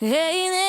Hey,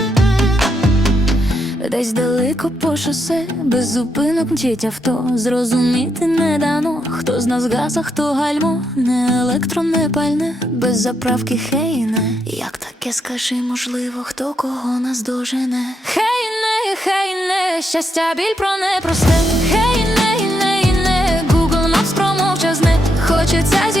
Десь далеко по шосе, без зупинок мчить авто. Зрозуміти не дано, хто з нас газ, хто гальмо, не електро, не пальне, без заправки хейне. Як таке скажи, можливо, хто кого нас дожене? Хей, не, хей, не, щастя, біль про непросте. Хей, не, не, Google Maps про мовчазне. Хочеться зійти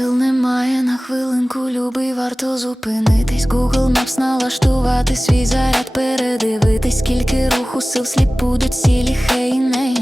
Сил немає на хвилинку, любий, варто зупинитись. Google Maps налаштувати свій заряд, передивитись, скільки руху сил слід будуть цілі, хей, не.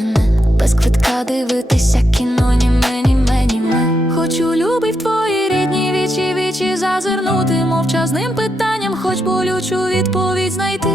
Без квитка дивитися кіно, ні мені, мені, ми. Хочу любий в твої рідні вічі, вічі зазирнути мовчазним питанням, хоч болючу відповідь знайти.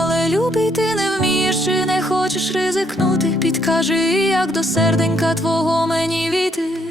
Але любий ти не вмієш чи не хочеш ризикнути. Підкажи, як до серденька твого мені війти.